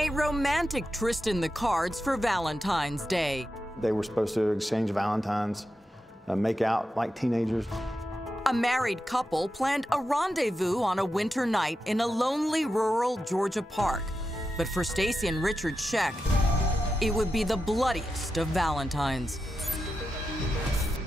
A romantic tryst in the cards for Valentine's Day. They were supposed to exchange Valentines, uh, make out like teenagers. A married couple planned a rendezvous on a winter night in a lonely rural Georgia park. But for Stacey and Richard Schoeck, it would be the bloodiest of Valentines.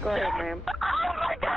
Go ahead, ma'am. Oh my God,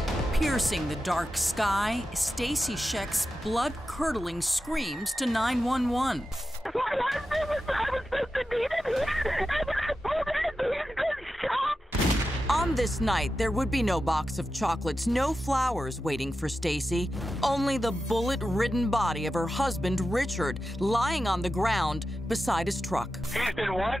Piercing the dark sky, Stacey Schoeck's blood-curdling screams to 911. My husband was, I was supposed to meet him here, and when I pulled in, he's been shot. On this night, there would be no box of chocolates, no flowers waiting for Stacey, only the bullet-ridden body of her husband, Richard, lying on the ground beside his truck. He's been what?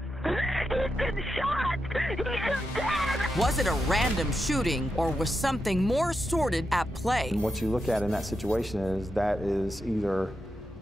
He's been shot. He is dead. Was it a random shooting, or was something more sordid at play? And what you look at in that situation is that is either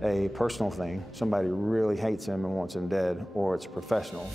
a personal thing, somebody really hates him and wants him dead, or it's professional.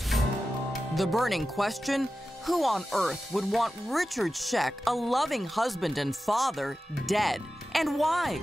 The burning question who on earth would want Richard Schoeck, a loving husband and father, dead? And why?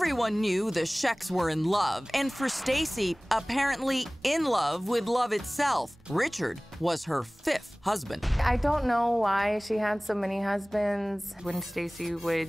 Everyone knew the Schoecks were in love, and for Stacey, apparently in love with love itself. Richard was her fifth husband. I don't know why she had so many husbands. When Stacey would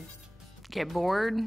get bored,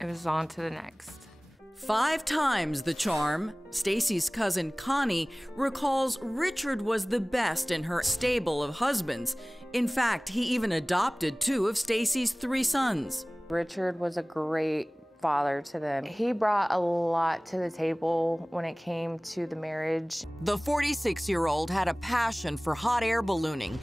it was on to the next. Five times the charm, Stacey's cousin Connie recalls Richard was the best in her stable of husbands. In fact, he even adopted two of Stacey's three sons. Richard was a great father to them. He brought a lot to the table when it came to the marriage. The 46 year old had a passion for hot air ballooning,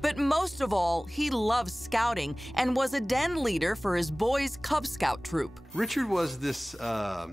but most of all, he loved scouting and was a den leader for his boys' Cub Scout troop. Richard was this uh,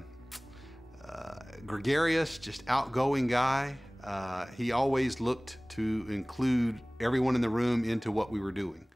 uh, gregarious, just outgoing guy. Uh, he always looked to include everyone in the room into what we were doing.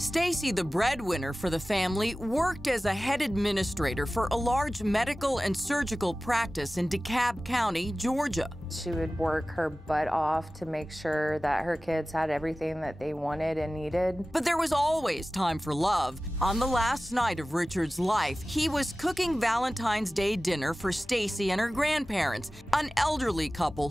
Stacey, the breadwinner for the family, worked as a head administrator for a large medical and surgical practice in DeKalb County, Georgia. She would work her butt off to make sure that her kids had everything that they wanted and needed. But there was always time for love. On the last night of Richard's life, he was cooking Valentine's Day dinner for Stacey and her grandparents, an elderly couple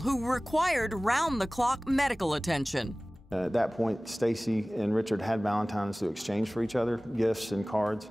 who required round-the-clock medical attention. At that point, Stacey and Richard had Valentines to exchange for each other, gifts and cards.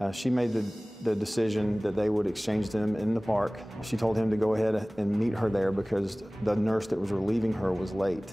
Uh, she made the, the decision that they would exchange them in the park. She told him to go ahead and meet her there because the nurse that was relieving her was late.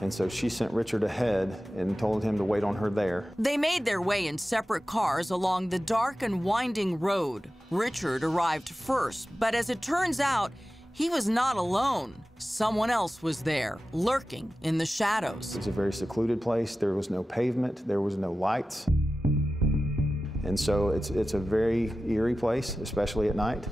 And so she sent Richard ahead and told him to wait on her there. They made their way in separate cars along the dark and winding road. Richard arrived first, but as it turns out, he was not alone. Someone else was there, lurking in the shadows. It's a very secluded place. There was no pavement. There was no lights. And so it's, it's a very eerie place, especially at night.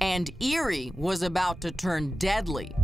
And eerie was about to turn deadly.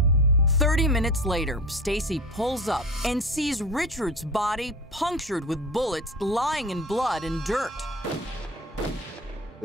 30 minutes later, Stacey pulls up and sees Richard's body punctured with bullets lying in blood and dirt.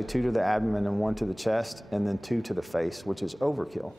Two to the abdomen and one to the chest, and then two to the face, which is overkill.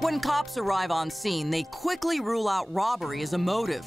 When cops arrive on scene, they quickly rule out robbery as a motive.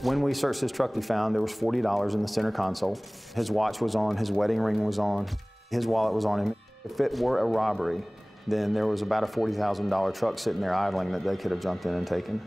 When we searched his truck, we found there was $40 in the center console. His watch was on, his wedding ring was on, his wallet was on him. If it were a robbery, then there was about a $40,000 truck sitting there idling that they could have jumped in and taken.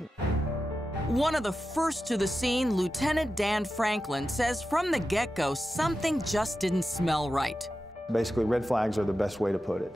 One of the first to the scene, Lieutenant Dan Franklin, says from the get-go, something just didn't smell right. Basically, red flags are the best way to put it.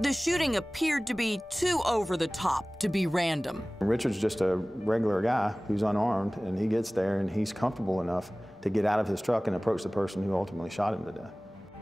The shooting appeared to be too over the top to be random. Richard's just a regular guy who's unarmed, and he gets there and he's comfortable enough to get out of his truck and approach the person who ultimately shot him to death.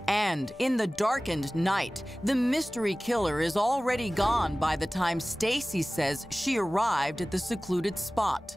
And in the darkened night, the mystery killer is already gone by the time Stacey says she arrived at the secluded spot.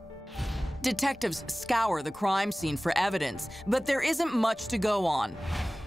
Detectives scour the crime scene for evidence, but there isn't much to go on.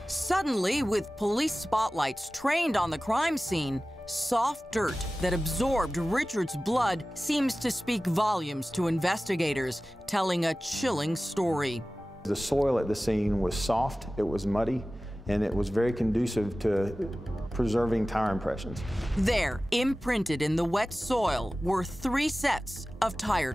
Suddenly, with police spotlights trained on the crime scene, soft dirt that absorbed Richard's blood seems to speak volumes to investigators, telling a chilling story. The soil at the scene was soft, it was muddy, and it was very conducive to preserving tire impressions. There, imprinted in the wet soil, were three sets of tire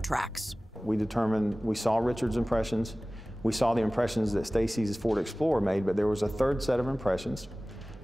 tracks. We determined, we saw Richard's impressions, We saw the impressions that Stacey's Ford Explorer made, but there was a third set of impressions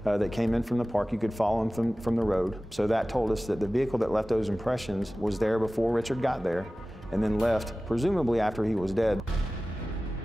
uh, that came in from the park. You could follow them from, from the road. So that told us that the vehicle that left those impressions was there before Richard got there and then left, presumably after he was dead.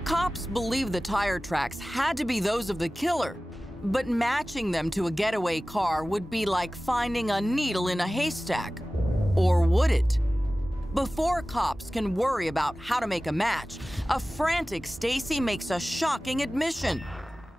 Cops believe the tire tracks had to be those of the killer, but matching them to a getaway car would be like finding a needle in a haystack. Or would it? Before cops can worry about how to make a match, a frantic Stacey makes a shocking admission.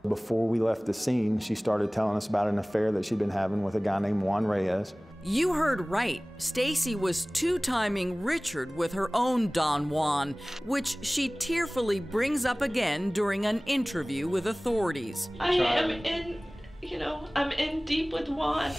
Before we left the scene, she started telling us about an affair that she'd been having with a guy named Juan Reyes. You heard right. Stacey was two-timing Richard with her own Don Juan, which she tearfully brings up again during an interview with authorities. I am in, you know, I'm in deep with Juan.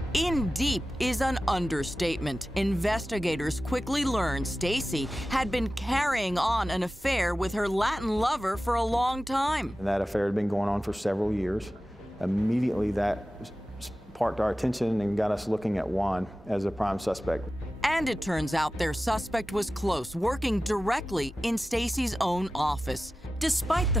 In deep is an understatement. Investigators quickly learned Stacey had been carrying on an affair with her Latin lover for a long time. And that affair had been going on for several years. Immediately that sparked our attention and got us looking at Juan as a prime suspect. And it turns out their suspect was close, working directly in Stacey's own office. Despite the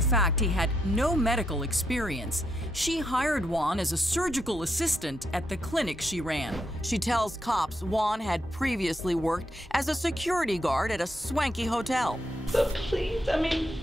fact he had no medical experience, she hired Juan as a surgical assistant at the clinic she ran. She tells cops Juan had previously worked as a security guard at a swanky hotel. So please, I mean,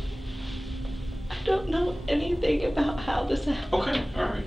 I don't know anything about how this happened. Okay, all right.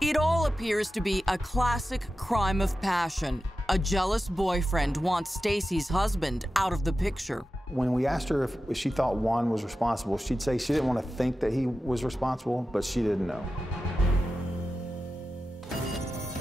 It all appears to be a classic crime of passion. A jealous boyfriend wants Stacey's husband out of the picture. When we asked her if she thought Juan was responsible, she'd say she didn't want to think that he was responsible, but she didn't know.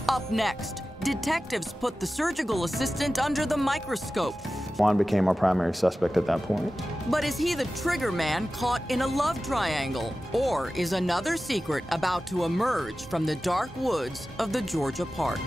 Up next, detectives put the surgical assistant under the microscope. Juan became our primary suspect at that point. But is he the trigger man caught in a love triangle? Or is another secret about to emerge from the dark woods of the Georgia park?